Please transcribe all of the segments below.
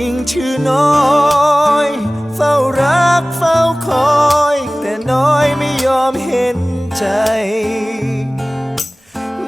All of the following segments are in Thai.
ญิงชื่อน้อย เฝ้ารักเฝ้าคอย แต่น้อยไม่ยอมเห็นใจ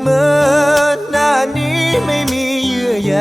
เมื่อหน้านี้ไม่มีเยื่อใย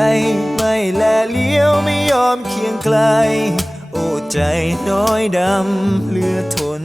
ไม่แลเลี้ยวไม่ยอมเคียงไกล โอ้ใจน้อยดำเลือทน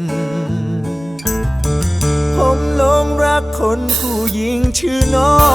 ผมหลงรักคนผู้หญิงชื่อน้อย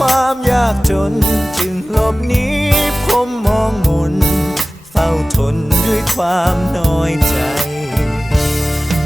ความยากจน จึงหลบหนีผมมองมน เฝ้าทนด้วยความน้อยใจ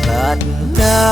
ตัดน้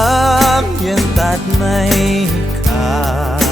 ำยังตัดไม่ขาด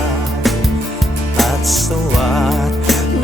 ตัดสวัสด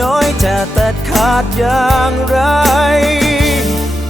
น้อยจะตัดขาดอย่างไร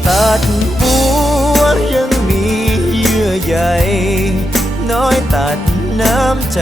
ตัดบัวยังมีเยื่อใยน้อยตัดน้ำใจ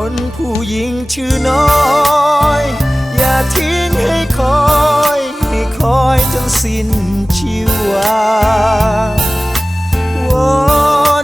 คนผู้หญิงชื่อน้อย อย่าทิ้งให้คอยให้คอยจนสิ้นชีวาวอ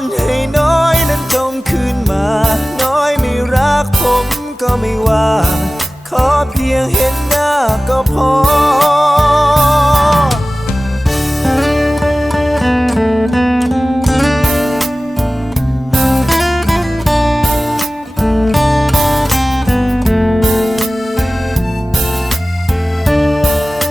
นให้น้อยนั้นจงคืนมา น้อยไม่รักผมก็ไม่ว่า ขอเพียงเห็นหน้าก็พอ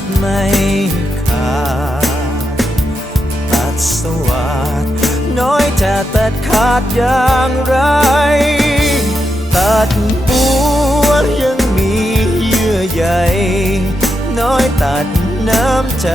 ดไม่ขาดตัดสวัสดน้อยจะตัดขาดอย่างไร ตัดบัวยังมีเยื่อใยน้อยตัดน้ำใจ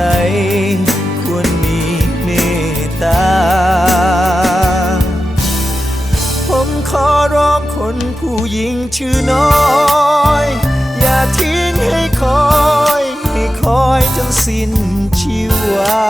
ควรมีเมตตา ผมขอร้องคนผู้หญิงชื่อน้อย อย่าทิ้งให้คอย สิ้นชีวา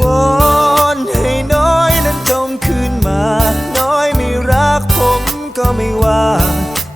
วอนให้น้อยนั้นจงคืนมา น้อยไม่รักผมก็ไม่ว่า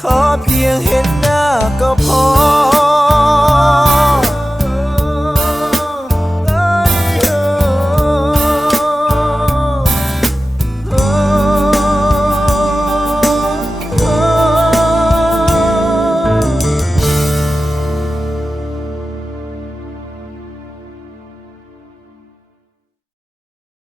ขอเพียงเห็นหน้าก็พอ